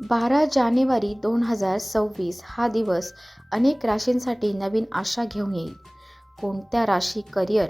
बारा जानेवारी दोन हजार सव्वीस हा दिवस अनेक राशींसाठी नवीन आशा घेऊन येईल. कोणत्या राशी करिअर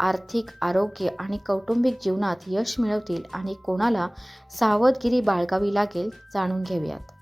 आर्थिक आरोग्य आणि कौटुंबिक जीवनात यश मिळवतील आणि कोणाला सावधगिरी बाळगावी लागेल जाणून घेऊयात.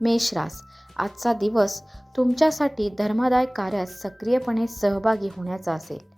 मेषरास आजचा दिवस तुमच्यासाठी धर्मादाय कार्यात सक्रियपणे सहभागी होण्याचा असेल.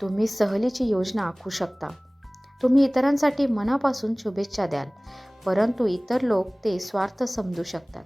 तुम्ही सहलीची योजना आखू शकता. तुम्ही इतरांसाठी मनापासून शुभेच्छा द्याल. परंतु इतर लोक ते स्वार्थ समजू शकतात.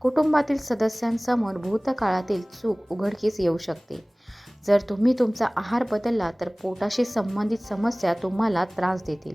कुटुंबातील सदस्यांसमोर भूतकाळातील चूक उघडकीस येऊ शकते. जर तुम्ही तुमचा आहार बदलला तर पोटाशी संबंधित समस्या तुम्हाला त्रास देतील.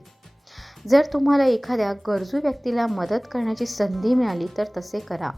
जर तुम्हाला एखाद्या गरजू व्यक्तीला मदत करण्याची संधी मिळाली तर तसे करा.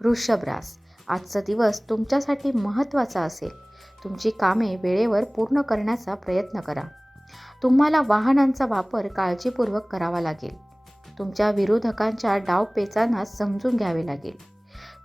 वृषभरास आजचा दिवस तुमच्यासाठी महत्त्वाचा असेल. तुमची कामे वेळेवर पूर्ण करण्याचा प्रयत्न करा. तुम्हाला वाहनांचा वापर काळजीपूर्वक करावा लागेल. तुमच्या विरोधकांच्या डावपेचांना समजून घ्यावे लागेल.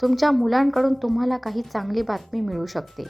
तुमच्या मुलांकडून तुम्हाला काही चांगली बातमी मिळू शकते.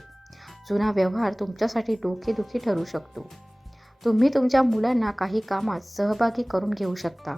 जुना व्यवहार तुमच्यासाठी डोकेदुखी ठरू शकतो. तुम्ही तुमच्या मुलांना काही कामात सहभागी करून घेऊ शकता.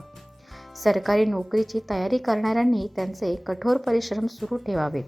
सरकारी नोकरीची तयारी करणाऱ्यांनी त्यांचे कठोर परिश्रम सुरू ठेवावेत.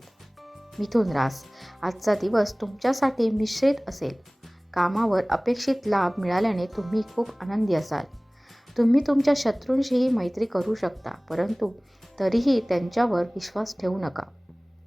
मिथुन रास आजचा दिवस तुमच्यासाठी मिश्रित असेल. कामावर अपेक्षित लाभ मिळाल्याने तुम्ही खूप आनंदी असाल. तुम्ही तुमच्या शत्रूंशीही मैत्री करू शकता परंतु तरीही त्यांच्यावर विश्वास ठेवू नका.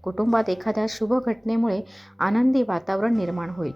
कुटुंबात एखाद्या शुभ घटनेमुळे आनंदी वातावरण निर्माण होईल.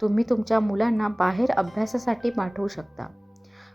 तुम्ही तुमच्या मुलांना बाहेर अभ्यासासाठी पाठवू शकता.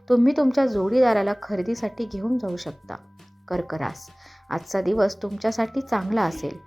तुम्ही तुमच्या जोडीदाराला खरेदीसाठी घेऊन जाऊ शकता. कर्करास आजचा दिवस तुमच्यासाठी चांगला असेल.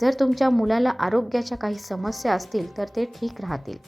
जर तुमच्या मुलाला आरोग्याच्या काही समस्या असतील तर ते ठीक राहतील.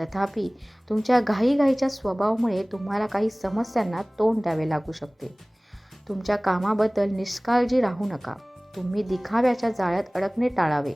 तथापि तुमच्या घाईघाईच्या स्वभावामुळे तुम्हाला काही समस्यांना तोंड द्यावे लागू शकते. तुमच्या कामाबद्दल निष्काळजी राहू नका. तुम्ही दिखाव्याच्या जाळ्यात अडकणे टाळावे.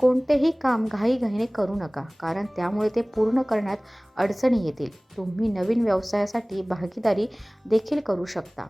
कोणतेही काम घाईघाईने करू नका कारण त्यामुळे ते पूर्ण करण्यात अडचणी येतील. तुम्ही नवीन व्यवसायासाठी भागीदारी देखील करू शकता.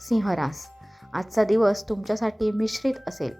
सिंहरास आजचा दिवस तुमच्यासाठी मिश्रित असेल.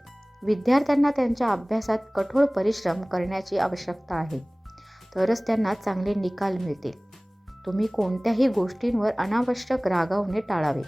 विद्यार्थ्यांना त्यांच्या अभ्यासात कठोर परिश्रम करण्याची आवश्यकता आहे. तरच त्यांना चांगले निकाल मिळतील. तुम्ही कोणत्याही गोष्टींवर अनावश्यक रागावणे टाळावे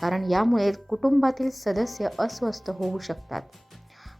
कारण यामुळे कुटुंबातील सदस्य अस्वस्थ होऊ शकतात.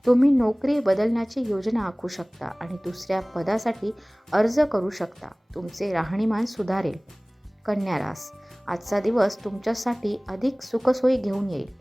तुम्ही नोकरी बदलण्याची योजना आखू शकता आणि दुसऱ्या पदासाठी अर्ज करू शकता. तुमचे राहणीमान सुधारेल. कन्यारास आजचा दिवस तुमच्यासाठी अधिक सुखसोयी घेऊन येईल.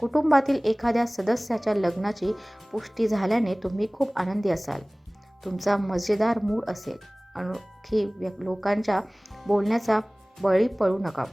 कुटुंबातील एखाद्या सदस्याच्या लग्नाची पुष्टी झाल्याने तुम्ही खूप आनंदी असाल. तुमचा मजेदार मूड असेल. अनोखी व्य लोकांच्या बोलण्याचा बळी पडू नका.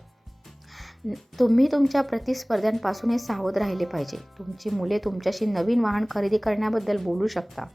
तुम्ही तुमच्या प्रतिस्पर्ध्यांपासूनही सावध राहिले पाहिजे. तुमची मुले तुमच्याशी नवीन वाहन खरेदी करण्याबद्दल बोलू शकता.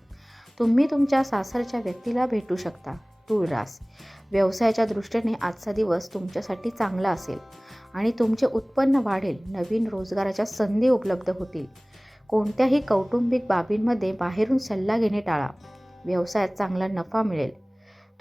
तुम्ही तुमच्या सासरच्या व्यक्तीला भेटू शकता. तुळरास व्यवसायाच्या दृष्टीने आजचा दिवस तुमच्यासाठी चांगला असेल आणि तुमचे उत्पन्न वाढेल. नवीन रोजगाराच्या संधी उपलब्ध होतील. कोणत्याही कौटुंबिक बाबींमध्ये बाहेरून सल्ला घेणे टाळा. व्यवसायात चांगला नफा मिळेल.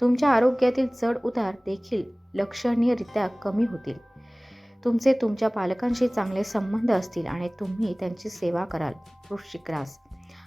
तुमच्या आरोग्यातील चढ उतार देखील लक्षणीयरित्या कमी होतील. तुमचे तुमच्या पालकांशी चांगले संबंध असतील आणि तुम्ही त्यांची सेवा कराल. वृश्चिक रास.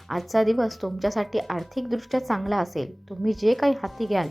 आजचा दिवस तुमच्यासाठी आर्थिकदृष्ट्या चांगला असेल. तुम्ही जे काही हाती घ्याल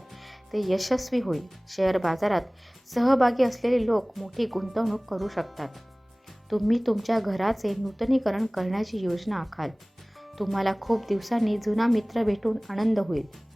ते यशस्वी होईल. शेअर बाजारात सहभागी असलेले लोक मोठी गुंतवणूक करू शकतात. तुम्ही तुमच्या घराचे नूतनीकरण करण्याची योजना आखाल. तुम्हाला खूप दिवसांनी जुना मित्र भेटून आनंद होईल.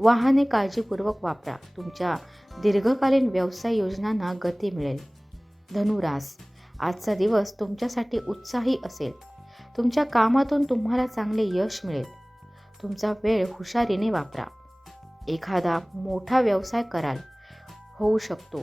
वाहने काळजीपूर्वक वापरा. तुमच्या दीर्घकालीन व्यवसाय योजनांना गती मिळेल. धनुरास आजचा दिवस तुमच्यासाठी उत्साही असेल. तुमच्या कामातून तुम्हाला चांगले यश मिळेल. तुमचा वेळ हुशारीने वापरा. एखादा मोठा व्यवसाय कराल. होऊ शकतो.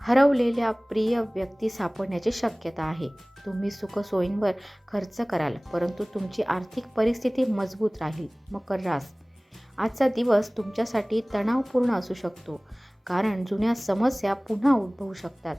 हरवलेल्या प्रिय व्यक्ती सापडण्याची शक्यता आहे. तुम्ही सुखसोयींवर खर्च कराल परंतु तुमची आर्थिक परिस्थिती मजबूत राहील. मकर रास. आजचा दिवस तुमच्यासाठी तणावपूर्ण असू शकतो कारण जुन्या समस्या पुन्हा उद्भवू शकतात.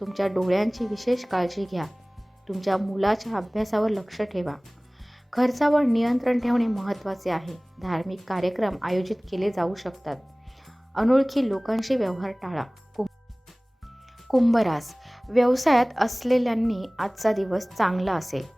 तुमच्या डोळ्यांची विशेष काळजी घ्या. तुमच्या मुलाच्या अभ्यासावर लक्ष ठेवा. खर्चावर नियंत्रण ठेवणे महत्त्वाचे आहे. धार्मिक कार्यक्रम आयोजित केले जाऊ शकतात. अनोळखी लोकांशी व्यवहार टाळा. कुंभरास. व्यवसायात असलेल्यांनी आजचा दिवस चांगला असेल.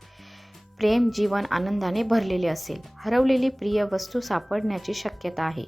प्रेम जीवन आनंदाने भरलेले असेल. हरवलेली प्रिय वस्तू सापडण्याची शक्यता आहे.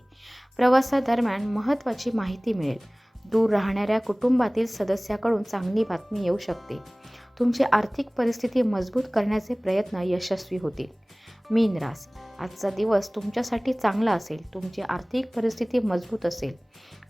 प्रवासादरम्यान महत्त्वाची माहिती मिळेल. दूर राहणाऱ्या कुटुंबातील सदस्याकडून चांगली बातमी येऊ शकते. तुमची आर्थिक परिस्थिती मजबूत करण्याचे प्रयत्न यशस्वी होतील. मीन रास आजचा दिवस तुमच्यासाठी चांगला असेल. तुमची आर्थिक परिस्थिती मजबूत असेल.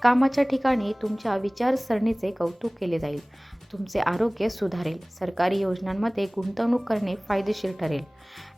कामाच्या ठिकाणी तुमच्या विचारसरणीचे कौतुक केले जाईल. तुमचे आरोग्य सुधारेल. सरकारी योजनांमध्ये गुंतवणूक करणे फायदेशीर ठरेल.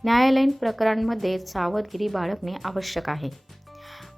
न्यायालयीन प्रकरणांमध्ये सावधगिरी बाळगणे आवश्यक आहे.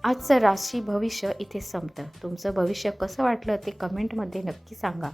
आजचं राशी भविष्य इथे संपतं. तुमचं भविष्य कसं वाटलं ते कमेंटमध्ये नक्की सांगा.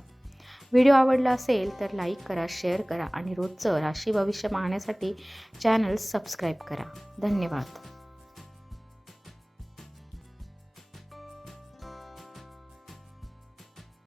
व्हिडिओ आवडला असेल तर लाईक करा शेअर करा आणि रोजचं राशी भविष्य पाहण्यासाठी चॅनल सबस्क्राईब करा. धन्यवाद.